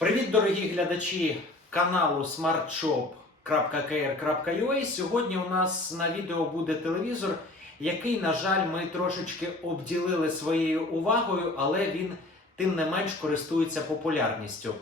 Привіт, дорогі глядачі каналу smartshop.kr.ua. Сьогодні у нас на відео буде телевізор, який, на жаль, ми трошечки обділили своєю увагою, але він тим не менш користується популярністю.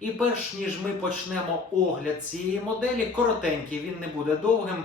І перш ніж ми почнемо огляд цієї моделі, коротенький, він не буде довгим.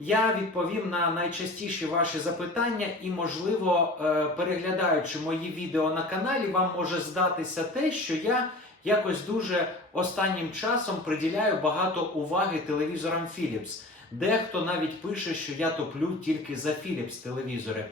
Я відповім на найчастіші ваші запитання, і, можливо, е, переглядаючи мої відео на каналі, вам може здатися те, що я якось дуже останнім часом приділяю багато уваги телевізорам Philips. Дехто навіть пише, що я топлю тільки за Philips телевізори.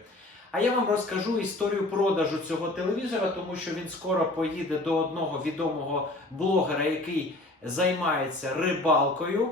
А я вам розкажу історію продажу цього телевізора, тому що він скоро поїде до одного відомого блогера, який займається рибалкою.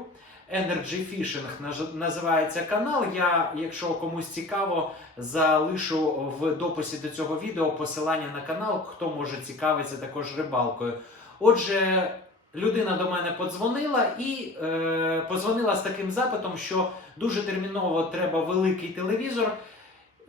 Energy Fishing називається канал. Я, якщо комусь цікаво, залишу в дописі до цього відео посилання на канал, хто може цікавитися також рибалкою. Отже, людина до мене подзвонила і е, подзвонила з таким запитом, що дуже терміново треба великий телевізор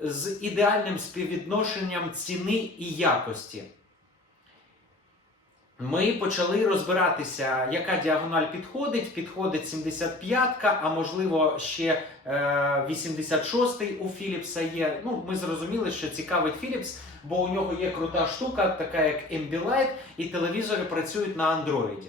з ідеальним співвідношенням ціни і якості. Ми почали розбиратися, яка діагональ підходить. Підходить 75-ка, а можливо ще е, 86-й у Філіпса є. Ну, ми зрозуміли, що цікавить Philips, бо у нього є крута штука, така як Ambilight, і телевізори працюють на Android.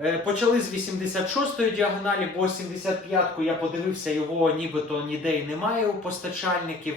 Е, Почали з 86-ї діагоналі, бо 75-ку я подивився, його нібито ніде й немає у постачальників.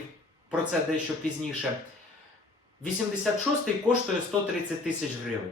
Про це дещо пізніше. 86-й коштує 130 тисяч гривень.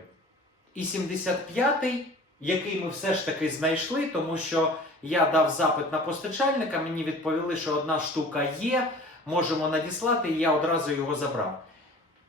І 75-й, який ми все ж таки знайшли, тому що я дав запит на постачальника, мені відповіли, що одна штука є, можемо надіслати, і я одразу його забрав.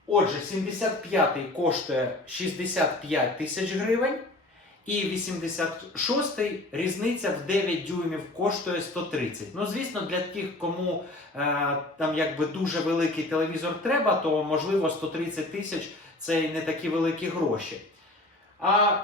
Отже, 75-й коштує 65 тисяч гривень, і 86-й різниця в 9 дюймів коштує 130. Ну, звісно, для тих, кому е, там якби дуже великий телевізор треба, то можливо 130 тисяч це і не такі великі гроші. А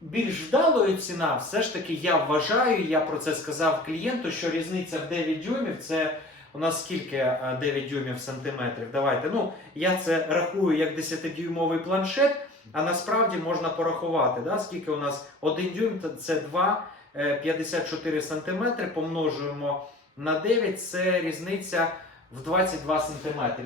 більш вдалою ціна, все ж таки, я вважаю, я про це сказав клієнту, що різниця в 9 дюймів це у нас скільки е, 9 дюймів сантиметрів? Давайте. Ну, я це рахую як 10-дюймовий планшет, а насправді можна порахувати, да, скільки у нас 1 дюйм це 2, е, 54 сантиметри, помножуємо на 9, це різниця в 22 сантиметри.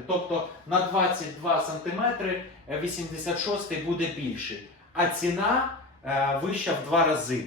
Тобто на 22 сантиметри е, 86 буде більший. А ціна е, вища в два рази.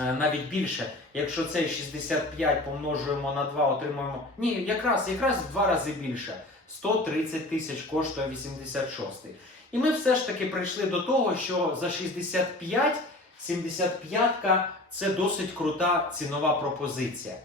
Е, Навіть більше. Якщо цей 65 помножуємо на 2, отримуємо. Ні, якраз, якраз в два рази більше. 130 тисяч коштує 86. І ми все ж таки прийшли до того, що за 65 75-ка це досить крута цінова пропозиція.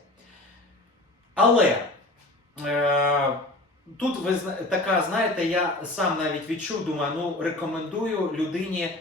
Але е, тут ви така, знаєте, я сам навіть відчув, думаю, ну рекомендую людині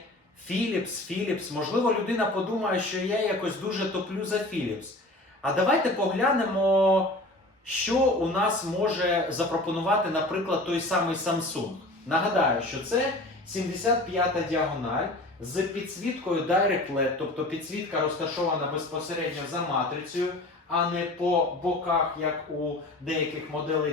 Philips, Philips. Можливо, людина подумає, що я якось дуже топлю за Philips. А давайте поглянемо, що у нас може запропонувати, наприклад, той самий Samsung. Нагадаю, що це 75-та діагональ з підсвіткою Direct LED, тобто підсвітка розташована безпосередньо за матрицею, а не по боках, як у деяких моделей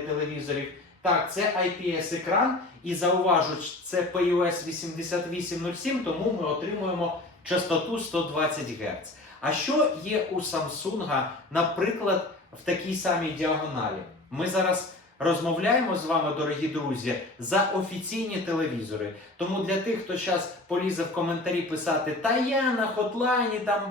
телевізорів. Так, це IPS-екран, і зауважу, це PUS 8807, тому ми отримуємо частоту 120 Гц. А що є у Samsung, наприклад, в такій самій діагоналі? Ми зараз розмовляємо з вами, дорогі друзі, за офіційні телевізори. Тому для тих, хто зараз полізе в коментарі писати, та я на хотлайні там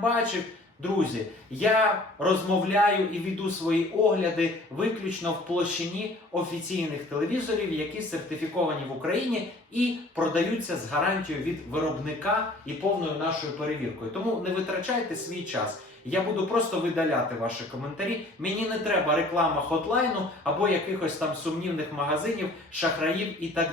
бачив. Друзі, я розмовляю і веду свої огляди виключно в площині офіційних телевізорів, які сертифіковані в Україні і продаються з гарантією від виробника і повною нашою перевіркою. Тому не витрачайте свій час. Я буду просто видаляти ваші коментарі. Мені не треба реклама хотлайну або якихось там сумнівних магазинів, шахраїв і так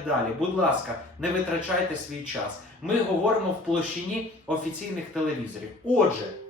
далі. Будь ласка, не витрачайте свій час. Ми говоримо в площині офіційних телевізорів. Отже.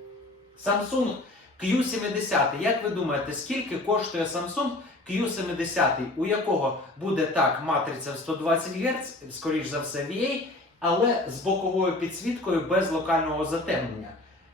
Samsung Q70. Як ви думаєте, скільки коштує Samsung Q70, у якого буде так матриця в 120 Гц, скоріш за все VA, але з боковою підсвіткою без локального затемнення?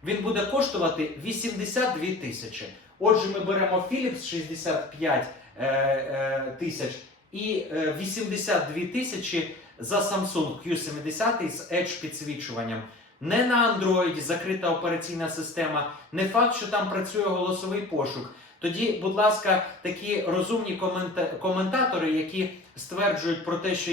Він буде коштувати 82 тисячі. Отже, ми беремо Philips 65 е, е, тисяч і е, 82 тисячі за Samsung Q70 з Edge підсвічуванням. Не на Android закрита операційна система, не факт, що там працює голосовий пошук. Тоді, будь ласка, такі розумні комента- коментатори, які стверджують про те, що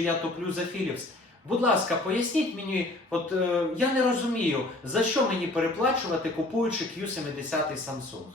я топлю за Philips, будь ласка, поясніть мені, от е, я не розумію, за що мені переплачувати, купуючи Q70 Samsung.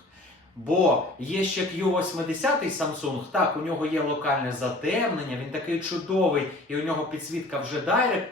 Бо є ще Q80 Samsung, так, у нього є локальне затемнення, він такий чудовий, і у нього підсвітка вже Direct.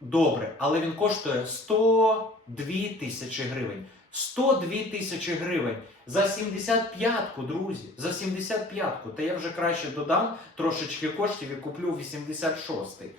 Добре, але він коштує 102 тисячі гривень. 102 тисячі гривень за 75-ку, друзі. За 75-ку. Та я вже краще додам трошечки коштів і куплю 86-й.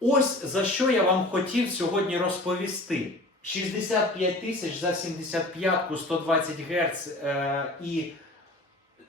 Ось за що я вам хотів сьогодні розповісти. 65 тисяч за 75-ку 120 Гц е, і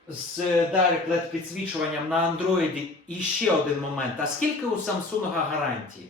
з Direct LED підсвічуванням на Android. І ще один момент. А скільки у Samsung гарантії?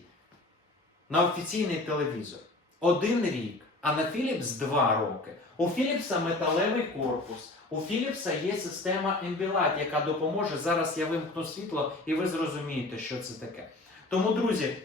На офіційний телевізор? Один рік, а на Philips два роки. У Philips металевий корпус. У Philips є система Ambilight, яка допоможе. Зараз я вимкну світло, і ви зрозумієте, що це таке. Тому, друзі,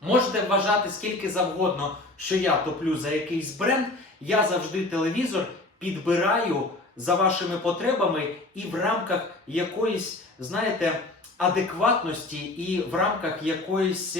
можете вважати скільки завгодно, що я топлю за якийсь бренд. Я завжди телевізор підбираю за вашими потребами і в рамках якоїсь, знаєте, адекватності, і в рамках якоїсь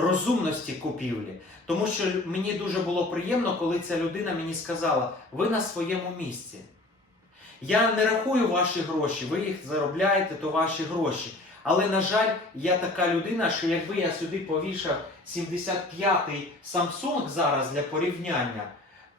розумності купівлі. Тому що мені дуже було приємно, коли ця людина мені сказала: ви на своєму місці. Я не рахую ваші гроші, ви їх заробляєте, то ваші гроші. Але, на жаль, я така людина, що якби я сюди повішав 75-й Samsung зараз для порівняння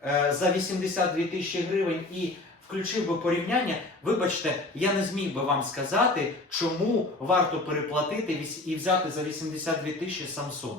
е, за 82 тисячі гривень і включив би порівняння, вибачте, я не зміг би вам сказати, чому варто переплатити і взяти за 82 тисячі Samsung.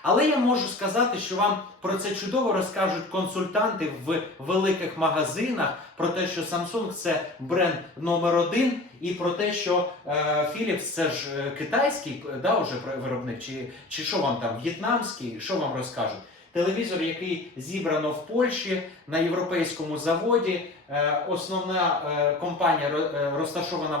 Але я можу сказати, що вам про це чудово розкажуть консультанти в великих магазинах, про те, що Samsung це бренд номер один, і про те, що е, Philips це ж е, китайський да, уже виробник, чи, чи що вам там, в'єтнамський, що вам розкажуть? Телевізор, який зібрано в Польщі на європейському заводі. Е, основна е, компанія е, розташована в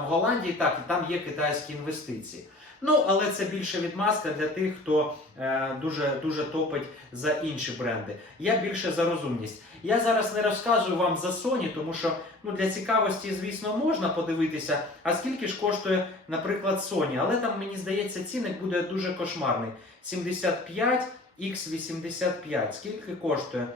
Голландії, так, і там є китайські інвестиції. Ну, але це більше відмазка для тих, хто е, дуже, дуже топить за інші бренди. Я більше за розумність. Я зараз не розказую вам за Sony, тому що ну, для цікавості, звісно, можна подивитися, а скільки ж коштує, наприклад, Sony. Але там, мені здається, цінник буде дуже кошмарний. 75 X85. Скільки коштує?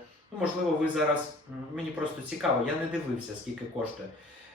Ну, можливо, ви зараз. Мені просто цікаво, я не дивився, скільки коштує.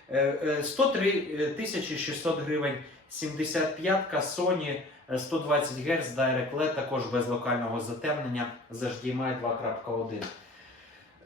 Е, е, 103 тисячі 600 гривень. 75-ка Sony е, 120 Гц Direct LED, також без локального затемнення з HDMI 2.1.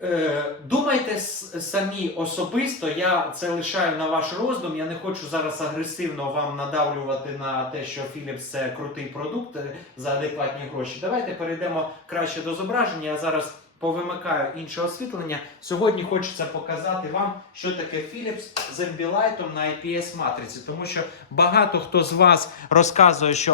Е, Думайте самі особисто, я це лишаю на ваш роздум. Я не хочу зараз агресивно вам надавлювати на те, що Philips це крутий продукт е, за адекватні гроші. Давайте перейдемо краще до зображення. Я зараз повимикаю інше освітлення. Сьогодні хочеться показати вам, що таке Philips з Ambilight на IPS матриці, тому що багато хто з вас розказує, що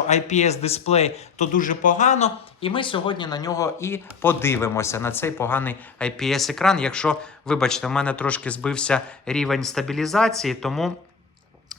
IPS дисплей то дуже погано, і ми сьогодні на нього і подивимося на цей поганий IPS екран. Якщо, вибачте, в мене трошки збився рівень стабілізації, тому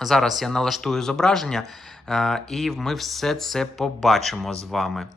зараз я налаштую зображення, е, і ми все це побачимо з вами.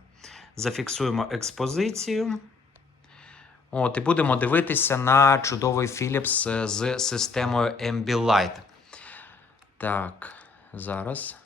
Зафіксуємо експозицію. От, і будемо дивитися на чудовий Philips е, з системою Ambilight. Так, зараз.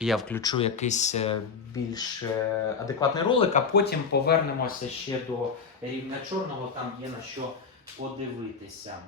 Я включу якийсь е, більш е, адекватний ролик, а потім повернемося ще до рівня чорного, там є на що подивитися.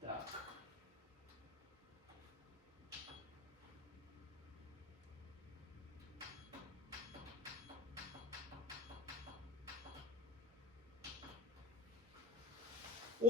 Так.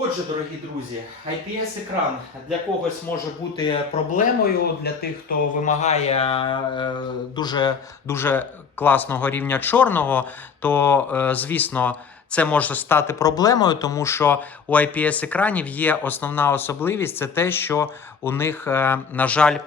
Отже, дорогі друзі, IPS-екран для когось може бути проблемою, для тих, хто вимагає е, дуже, дуже класного рівня чорного, то, е, звісно, це може стати проблемою, тому що у IPS-екранів є основна особливість це те, що у них, е, на жаль,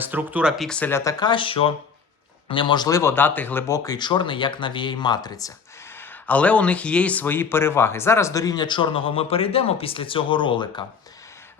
структура пікселя така, що неможливо дати глибокий чорний, як на VA-матрицях. Але у них є і свої переваги. Зараз до рівня чорного ми перейдемо після цього ролика.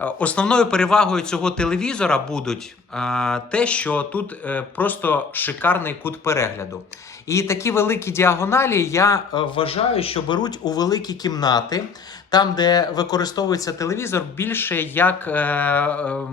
Е, Основною перевагою цього телевізора будуть е, те, що тут е, просто шикарний кут перегляду. І такі великі діагоналі я е, вважаю, що беруть у великі кімнати, там, де використовується телевізор, більше як е, е,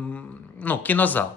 ну, кінозал.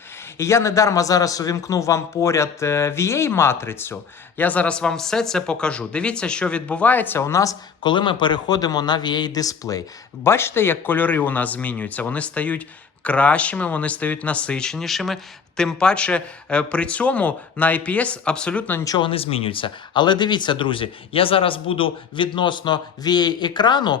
І я недарма зараз увімкнув вам поряд е, VA-матрицю. Я зараз вам все це покажу. Дивіться, що відбувається у нас, коли ми переходимо на VA-дисплей. Бачите, як кольори у нас змінюються? Вони стають кращими, вони стають насиченішими. Тим паче е, при цьому на IPS абсолютно нічого не змінюється. Але дивіться, друзі, я зараз буду відносно VA-екрану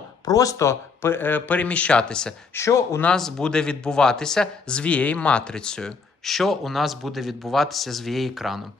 просто е, переміщатися. Що у нас буде відбуватися з VA-матрицею? Що у нас буде відбуватися з VA-екраном?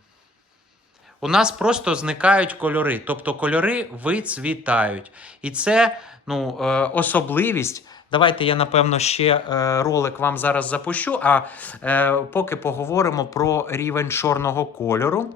У нас просто зникають кольори, тобто кольори вицвітають. І це ну, е, особливість. Давайте я, напевно, ще е, ролик вам зараз запущу, а е, поки поговоримо про рівень чорного кольору.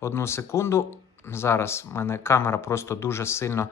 Одну секунду. Зараз в мене камера просто дуже сильно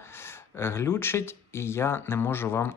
глючить, і я не можу вам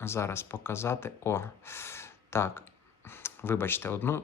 зараз показати. О, так. Вибачте, одну,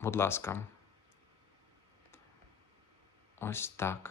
будь ласка. Ось так.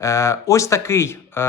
Е, ось такий е,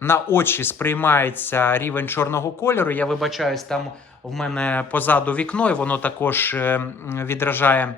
на очі сприймається рівень чорного кольору. Я вибачаюсь, там в мене позаду вікно, і воно також е, відражає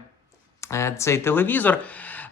е, цей телевізор.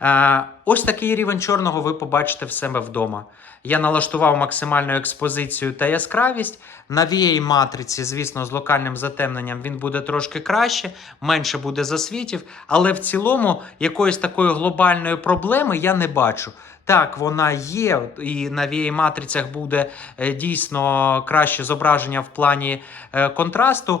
Е, ось такий рівень чорного ви побачите в себе вдома. Я налаштував максимальну експозицію та яскравість. На VA-матриці, звісно, з локальним затемненням він буде трошки краще, менше буде засвітів, але в цілому якоїсь такої глобальної проблеми я не бачу. Так, вона є, і на VA-матрицях буде е, дійсно краще зображення в плані е, контрасту,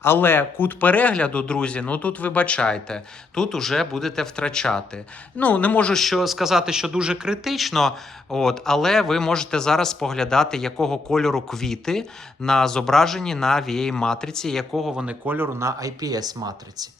але кут перегляду, друзі, ну тут вибачайте, тут уже будете втрачати. Ну, не можу що сказати, що дуже критично, от, але ви можете зараз поглядати, якого кольору квіти на зображенні на VA-матриці, якого вони кольору на IPS-матриці. Е,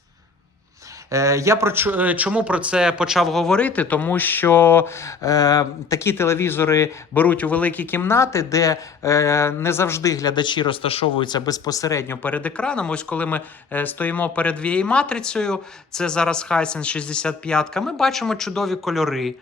Я про е, чому про це почав говорити? Тому що е, такі телевізори беруть у великі кімнати, де е, не завжди глядачі розташовуються безпосередньо перед екраном. Ось коли ми е, стоїмо перед VA-матрицею, це зараз Hisense 65, ми бачимо чудові кольори.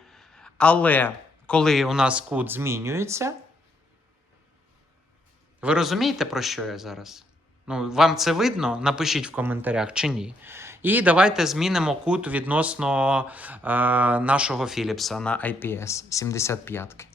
Але коли у нас кут змінюється, ви розумієте, про що я зараз? Ну, вам це видно? Напишіть в коментарях чи ні. І давайте змінимо кут відносно е, нашого Philipsa на IPS 75.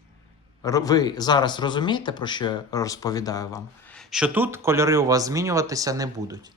Ви зараз розумієте, про що я розповідаю вам? Що тут кольори у вас змінюватися не будуть.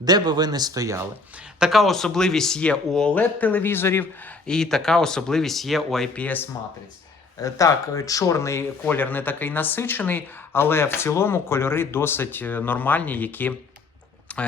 Де би ви не стояли. Така особливість є у OLED-телевізорів, і така особливість є у IPS-матриць. Е, Так, е, чорний колір не такий насичений, але в цілому кольори досить е, нормальні, які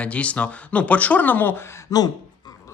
дійсно. Ну, по чорному, ну.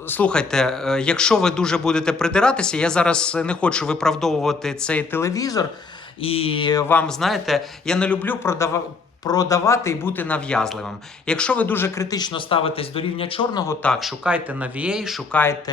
Слухайте, е, якщо ви дуже будете придиратися, я зараз не хочу виправдовувати цей телевізор, і вам знаєте, я не люблю продава- продавати і бути нав'язливим. Якщо ви дуже критично ставитесь до рівня чорного, так шукайте на VA, шукайте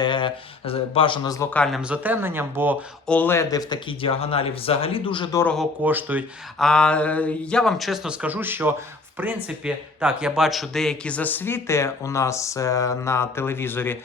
е, бажано з локальним затемненням, бо OLED в такій діагоналі взагалі дуже дорого коштують. А е, я вам чесно скажу, що принципі, так, я бачу деякі засвіти у нас е, на телевізорі.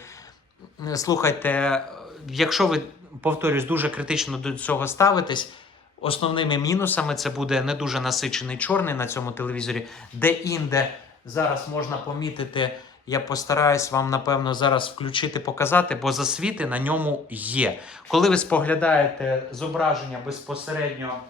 Е, Слухайте, е, якщо ви повторюсь, дуже критично до цього ставитесь. Основними мінусами це буде не дуже насичений чорний на цьому телевізорі, де інде зараз можна помітити. Я постараюсь вам, напевно, зараз включити, показати, бо засвіти на ньому є. Коли ви споглядаєте зображення безпосередньо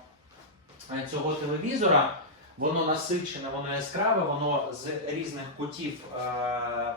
е, цього телевізора, воно насичене, воно яскраве, воно з різних кутів е-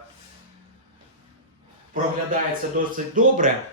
проглядається досить добре.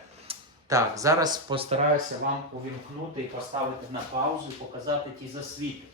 Так, зараз постараюся вам увімкнути і поставити на паузу і показати ті засвіти.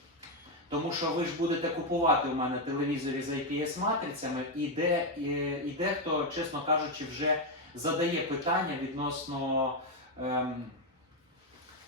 Тому що ви ж будете купувати у мене телевізори з IPS-матрицями, і, де, і, і дехто, чесно кажучи, вже задає питання відносно ем,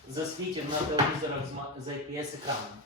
засвітів на телевізорах з, з IPS-екраном.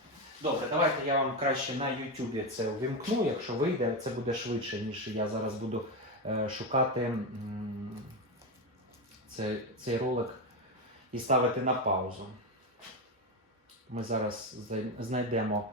Добре, давайте я вам краще на YouTube це увімкну. Якщо вийде, це буде швидше, ніж я зараз буду е, шукати м, цей, цей ролик і ставити на паузу. Ми зараз знайдемо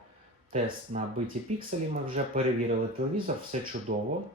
Тест на биті пікселі. Ми вже перевірили телевізор, все чудово.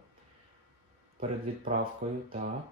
Перед відправкою. Так.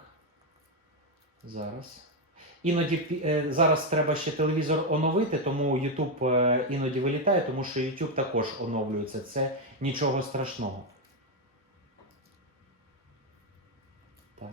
Зараз. Іноді е, зараз треба ще телевізор оновити, тому YouTube е, іноді вилітає, тому що YouTube також оновлюється. Це нічого страшного. Так.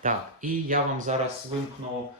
Так, і я вам зараз вимкну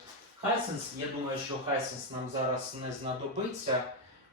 Hisense. Я думаю, що Hisense нам зараз не знадобиться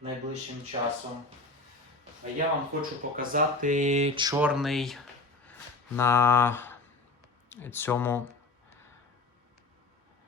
найближчим часом. А я вам хочу показати чорний на цьому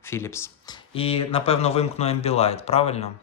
Philips. І, напевно, вимкну Ambilight, правильно?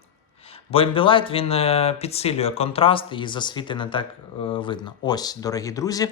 Бо Ambilight він е, підсилює контраст і засвіти не так е, видно. Ось, дорогі друзі.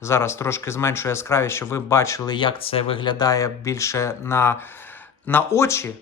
Зараз трошки зменшую яскравість, щоб ви бачили, як це виглядає більше на, на очі.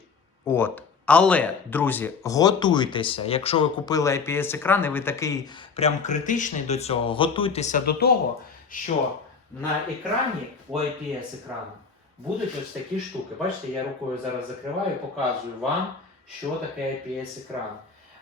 От. Але, друзі, готуйтеся. Якщо ви купили IPS-екран і ви такий прям критичний до цього, готуйтеся до того, що на екрані у IPS-екрану будуть ось такі штуки. Бачите, я рукою зараз закриваю і показую вам, що таке IPS-екран.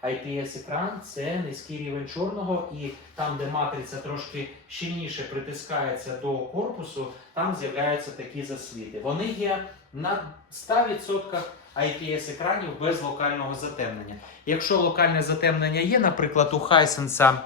IPS-екран це низький рівень чорного, і там, де матриця трошки щільніше притискається до корпусу, там з'являються такі засвіти. Вони є на 100% IPS-екранів без локального затемнення. Якщо локальне затемнення є, наприклад, у Hisense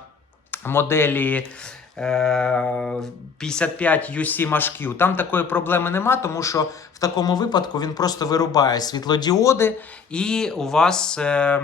моделі 55 UC Mashq, там такої проблеми нема, тому що в такому випадку він просто вирубає світлодіоди, і у вас е,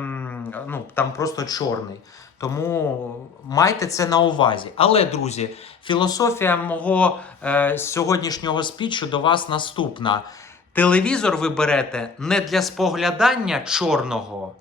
ну, там просто чорний. Тому майте це на увазі. Але, друзі, філософія мого е, сьогоднішнього спічу до вас наступна. Телевізор ви берете не для споглядання чорного,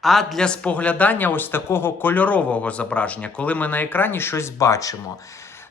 а для споглядання ось такого кольорового зображення, коли ми на екрані щось бачимо.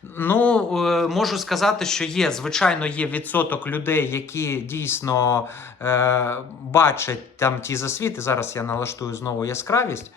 Ну, е, можу сказати, що є, звичайно, є відсоток людей, які дійсно е, бачать там ті засвіти. Зараз я налаштую знову яскравість.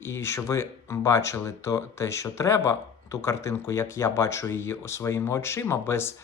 І щоб ви бачили то, те, що треба, ту картинку, як я бачу її своїми очима, без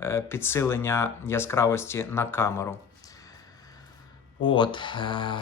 е, підсилення яскравості на камеру. От. Е,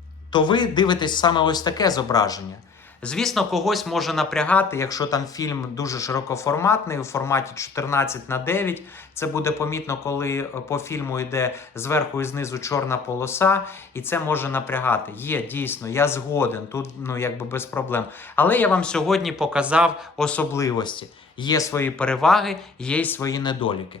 то ви дивитесь саме ось таке зображення. Звісно, когось може напрягати, якщо там фільм дуже широкоформатний у форматі 14 на 9. Це буде помітно, коли по фільму йде зверху і знизу чорна полоса, і це може напрягати. Є дійсно, я згоден, тут ну якби без проблем. Але я вам сьогодні показав особливості. Є свої переваги, є й свої недоліки.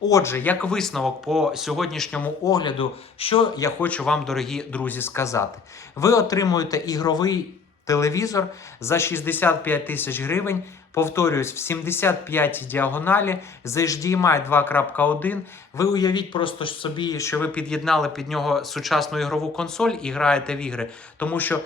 Отже, як висновок по сьогоднішньому огляду, що я хочу вам, дорогі друзі, сказати. Ви отримуєте ігровий телевізор за 65 тисяч гривень. Повторююсь, в 75 діагоналі з HDMI 2.1. Ви уявіть просто собі, що ви під'єднали під нього сучасну ігрову консоль і граєте в ігри. Тому що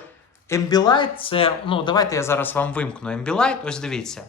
Ambilight це, ну давайте я зараз вам вимкну Ambilight, ось дивіться.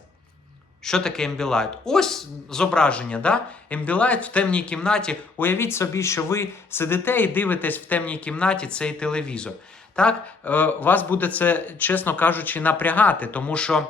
Що таке Ambilight? Ось зображення, да? Ambilight в темній кімнаті. Уявіть собі, що ви сидите і дивитесь в темній кімнаті цей телевізор. Так, е, вас буде це, чесно кажучи, напрягати, тому що.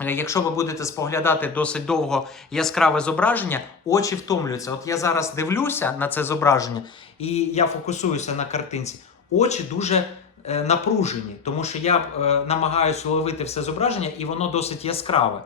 е, Якщо ви будете споглядати досить довго яскраве зображення, очі втомлюються. От я зараз дивлюся на це зображення, і я фокусуюся на картинці. Очі дуже е, напружені, тому що я е, намагаюся уловити все зображення, і воно досить яскраве.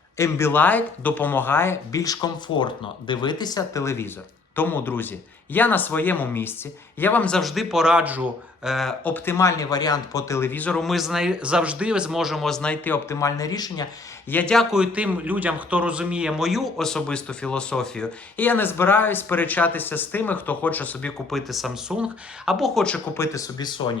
Ambilight допомагає більш комфортно дивитися телевізор. Тому, друзі, я на своєму місці. Я вам завжди пораджу е, оптимальний варіант по телевізору. Ми знай... завжди зможемо знайти оптимальне рішення. Я дякую тим людям, хто розуміє мою особисту філософію. І я не збираюсь сперечатися з тими, хто хоче собі купити Samsung або хоче купити собі Sony.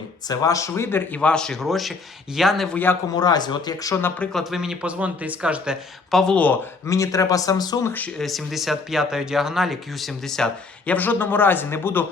Це ваш вибір і ваші гроші. Я не в якому разі. От якщо, наприклад, ви мені позвоните і скажете, Павло, мені треба Samsung 75-ї діагоналі Q70, я в жодному разі не буду.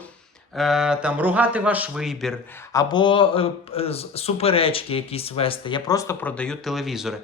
е, Там ругати ваш вибір або е, е, суперечки якісь вести. Я просто продаю телевізори.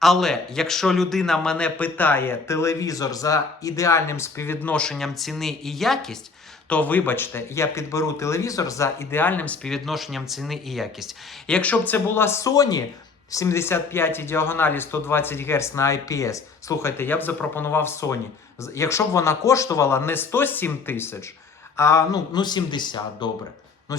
Але якщо людина мене питає телевізор за ідеальним співвідношенням ціни і якість, то вибачте, я підберу телевізор за ідеальним співвідношенням ціни і якість. Якщо б це була Sony в 75 діагоналі 120 Гц на IPS, слухайте, я б запропонував Sony. Якщо б вона коштувала не 107 тисяч, А ну, ну 70, добре. Ну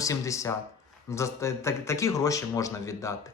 70. За та- та- Такі гроші можна віддати.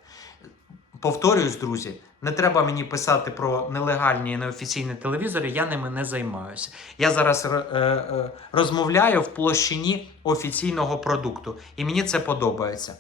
Повторююсь, друзі, не треба мені писати про нелегальні і неофіційні телевізори, я ними не займаюся. Я зараз е, е, розмовляю в площині офіційного продукту, і мені це подобається.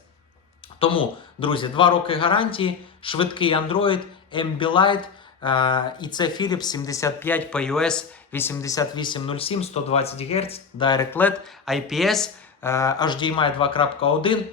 Тому, друзі, 2 роки гарантії, швидкий Android, Ambilight, е, і це Philips 75 PUS 8807, 120 Гц, Direct LED, IPS, HDMI 2.1.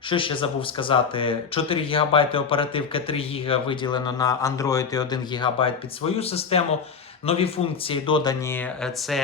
Що ще забув сказати? 4 ГБ оперативки, 3 ГБ виділено на Android і 1 ГБ під свою систему. Нові функції додані е, це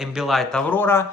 Ambilight Aurora,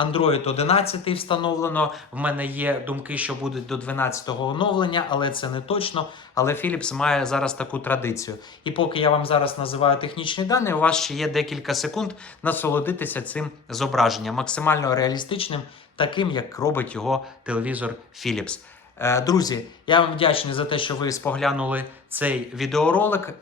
Android 11 встановлено. В мене є думки, що будуть до 12-го оновлення, але це не точно. Але Philips має зараз таку традицію. І поки я вам зараз називаю технічні дані, у вас ще є декілька секунд насолодитися цим зображенням, максимально реалістичним, таким, як робить його телевізор Philips. Е, Друзі, я вам вдячний за те, що ви споглянули цей відеоролик,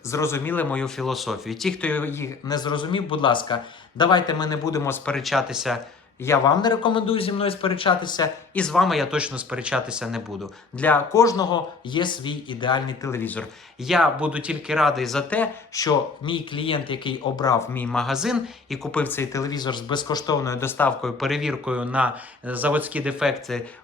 зрозуміли мою філософію. Ті, хто її не зрозумів, будь ласка, давайте ми не будемо сперечатися. Я вам не рекомендую зі мною сперечатися, і з вами я точно сперечатися не буду. Для кожного є свій ідеальний телевізор. Я буду тільки радий за те, що мій клієнт, який обрав мій магазин і купив цей телевізор з безкоштовною доставкою, перевіркою на е, заводські дефекти,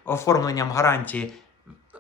оформленням гарантії.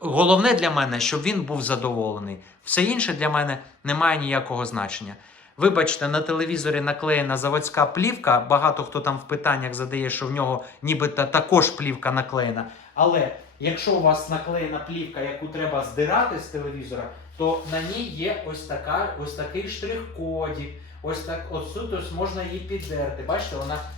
Головне для мене, щоб він був задоволений. Все інше для мене не має ніякого значення. Вибачте, на телевізорі наклеєна заводська плівка. Багато хто там в питаннях задає, що в нього нібито також плівка наклеєна. Але якщо у вас наклеєна плівка, яку треба здирати з телевізора, то на ній є ось така, ось такий штрих-кодік. Ось так, ось тут ось можна її піддерти. Бачите, вона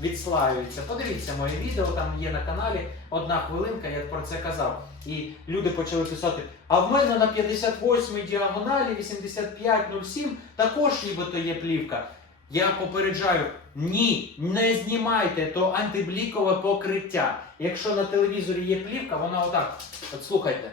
відслаюється. Подивіться моє відео, там є на каналі одна хвилинка, я про це казав. І люди почали писати: а в мене на 58-й діагоналі 8507 також нібито є плівка. Я попереджаю, ні, не знімайте, то антиблікове покриття. Якщо на телевізорі є плівка, вона отак. От слухайте.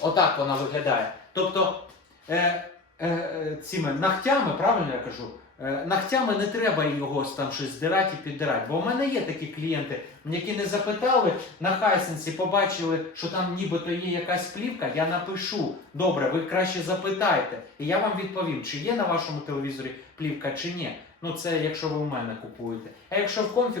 Отак вона виглядає. Тобто е, е, цими ногтями, правильно я кажу, е, ногтями не треба його там щось здирати і піддирати. Бо в мене є такі клієнти, які не запитали на хайсенсі, побачили, що там нібито є якась плівка. Я напишу, добре, ви краще запитайте. І я вам відповім, чи є на вашому телевізорі плівка, чи ні. Ну, це якщо ви у мене купуєте. А якщо в конфі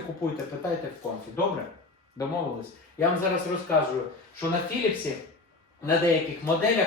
купуєте, питайте в конфі. Добре? Домовились? Я вам зараз розказую, що на Філіпсі на деяких моделях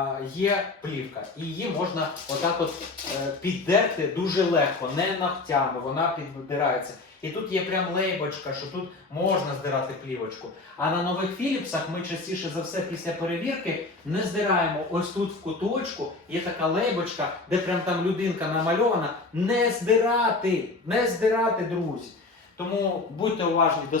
є плівка. І її можна отак от е, піддерти дуже легко, не ногтями, вона піддирається. І тут є прям лейбочка, що тут можна здирати плівочку. А на нових Філіпсах ми частіше за все після перевірки не здираємо. Ось тут в куточку є така лейбочка, де прям там людинка намальована. Не здирати! Не здирати, друзі! Тому будьте уважні до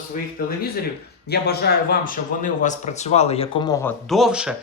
своїх телевізорів. Я бажаю вам, щоб вони у вас працювали якомога довше.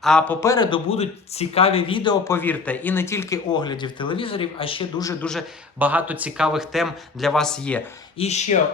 А попереду будуть цікаві відео, повірте, і не тільки оглядів телевізорів, а ще дуже-дуже багато цікавих тем для вас є. І ще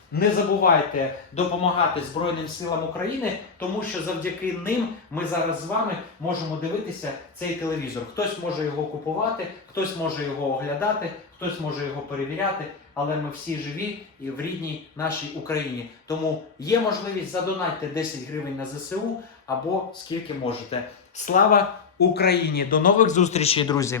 не забувайте допомагати Збройним силам України, тому що завдяки ним ми зараз з вами можемо дивитися цей телевізор. Хтось може його купувати, хтось може його оглядати, хтось може його перевіряти. Але ми всі живі і в рідній нашій Україні. Тому є можливість задонатьте 10 гривень на ЗСУ або скільки можете. Слава Україні! До нових зустрічей, друзі!